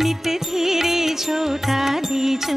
नित धीरे छोटा दीजो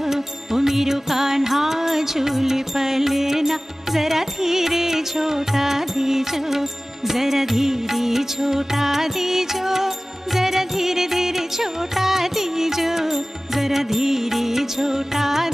ओ मेरो कान्हा झूल पलना, जरा धीरे छोटा दीजो जरा धीरे छोटा दीजो जरा धीरे धीरे छोटा दीजो जरा धीरे छोटा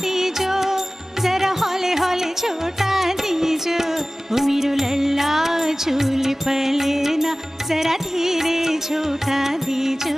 झूल पलना जरा धीरे छोटा दीजो।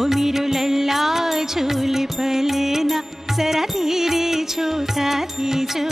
ओ मेरो लल्ला झूल पलना जरा धीरे छोटा दीजो।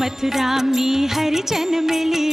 मथुरा में हरि जन्म लियो है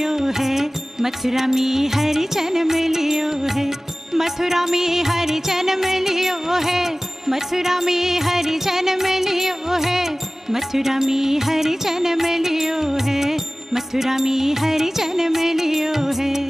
मथुरा में हरि जन्म लियो है। मथुरा में हरि जन्म लियो है। मथुरा में हरि जन्म लियो है। मथुरा में हरि जन्म लियो है। मथुरा में हरि जन्म लियो है।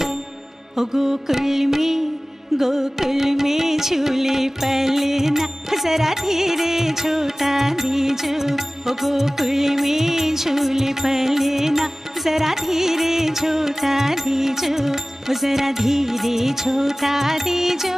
ओ गोकुल में गोकुल में झूले पलना, जरा धीरे छोटा दीजो। ओ गोकुल में झूले पलना, जरा धीरे छोटा दीजो, जरा धीरे छोटा दीजो,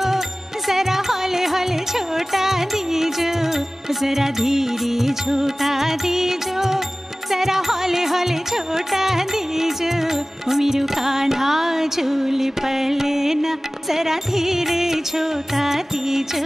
जरा हौले हौले छोटा दीजो, जरा धीरे छोटा दीजो, जरा हौले हौले छोटा दीजो मेरो कान्हा झूल पलना जरा धीरे छोटा दीजो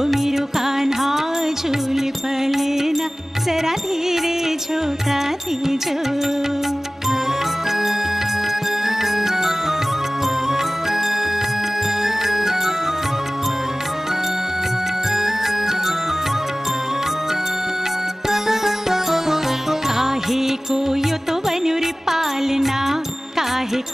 ओ मेरो कान्हा झूल पलना जरा धीरे छोटा दीजो।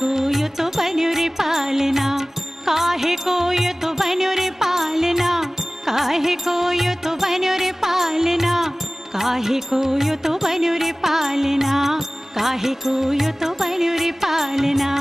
यो तो बन्यो रे पालना। काहे को यो तो बन्यो रे पालना। काहे को यो तो बन्यो रे पालना। काहे को यो तो बन्यो रे पालना। काहे को यो तो बन्यो रे पालना।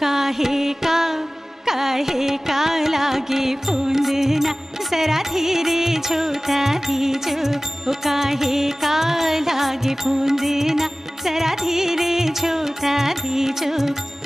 काहे का काहे का लागे फूंदना। जरा धीरे छोटा दीजो। काहे का लागे फूंदना। जरा धीरे छोटा दीजो,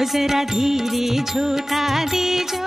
जरा धीरे छोटा दीजो,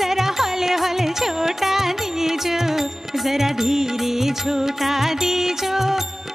जरा हौले हौले छोटा दीजो, जरा धीरे छोटा दीजो,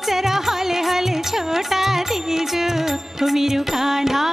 जरा हौले हौले छोटा दीजो। मेरो कान्हा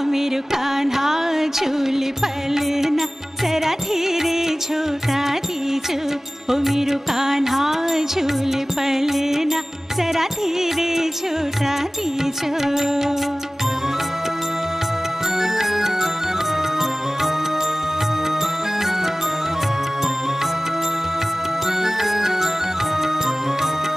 मेरो कान्हा, झूल पलना जरा धीरे छोटा दीजो। मेरो कान्हा, झूल पलना जरा धीरे छोटा दीजो।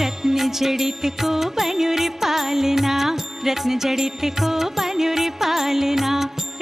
रत्न जड़ित को बन्यो रे पालना, रत्न जड़ित को बन्यो रे पालना,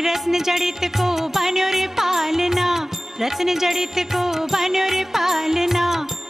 रत्न जड़ित को बन्यो रे पालना, रत्न जड़ित को बन्यो रे पालना।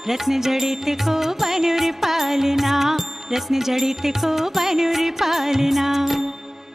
रत्न जड़ित को बन्यो पालना, रत्न जड़ित को बन्यो पालना।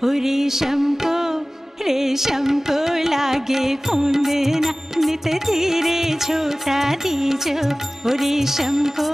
रेशम को रेशम को लागे फूंदना नित धीरे छोटा दीजो। रेशम को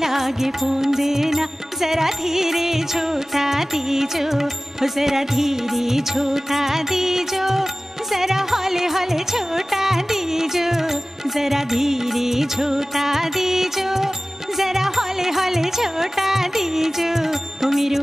लागे फूंदना जरा धीरे छोटा दीजो, जरा धीरे छोटा दीजो। जरा हौले हौले छोटा दीजो जरा धीरे छोटा दीजो जरा हौले हौले छोटा दीजो। मेरो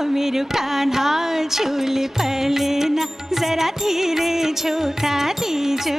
ओ मेरो कान्हा झूल पलना जरा धीरे छोटा दीजो।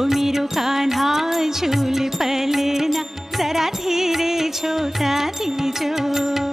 ओ मेरो कान्हा झूल पलना जरा धीरे छोटा दीजो।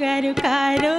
करो कारो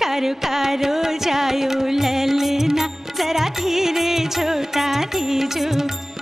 कारो कारो जायो ललना। जरा धीरे, छोटा दीजो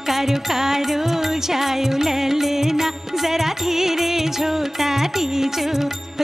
रुका रुका रो जायो ललना। जरा धीरे, छोटा दीजो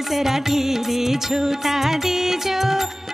जरा धीरे झोटा दीजो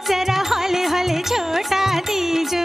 जरा हले हले, छोटा दीजो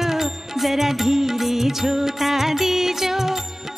जरा धीरे झोटा दीजो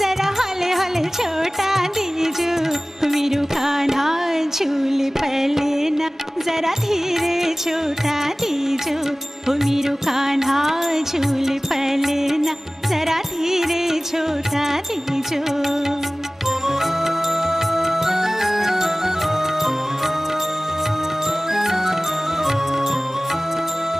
जरा हले हले, छोटा दीजो मेरू खाना झूल पलेना। जरा धीरे छोटा दीजो हो मेरो कान्हा झूल पलेना जरा धीरे छोटा दीजो।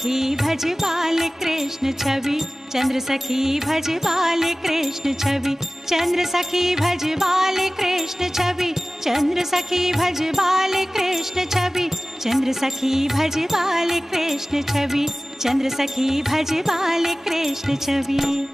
सखी भज बाल कृष्ण छवि। चंद्र सखी भज बाल कृष्ण छवि। चंद्र सखी भज बाल कृष्ण छवि। चंद्र सखी भज बाल कृष्ण छवि। चंद्र सखी भज बाल कृष्ण छवि। चंद्र सखी भज बाल कृष्ण छवि।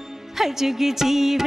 जुग जीव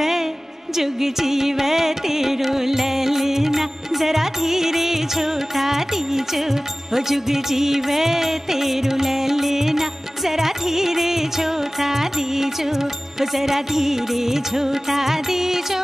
जुग जीव तेरो ललना। जरा धीरे छोटा दीजो। जुग जीव तेरो ललना जरा धीरे छोटा दीजो, जरा धीरे छोटा दीजो,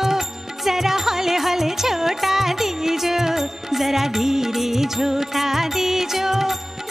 जरा हले हले छोटा दीजो, जरा धीरे छोटा दीजो,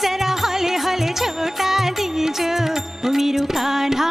जरा हले हले छोटा दीजो। मेरो कान्हा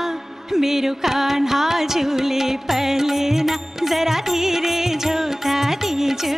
मेरो कान्हा झूले पलना जरा धीरे झोटा दीजो,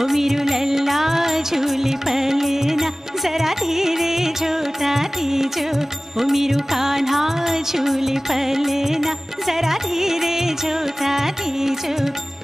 ओ मेरो लल्ला झूले पलना जरा धीरे झोटा दीजो ओ मेरो कान्हा का छुलीफलेना जरा धीरे झोटा दीजो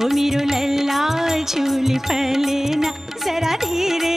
ओ मिरो लल्ला छुलीफलेना जरा धीरे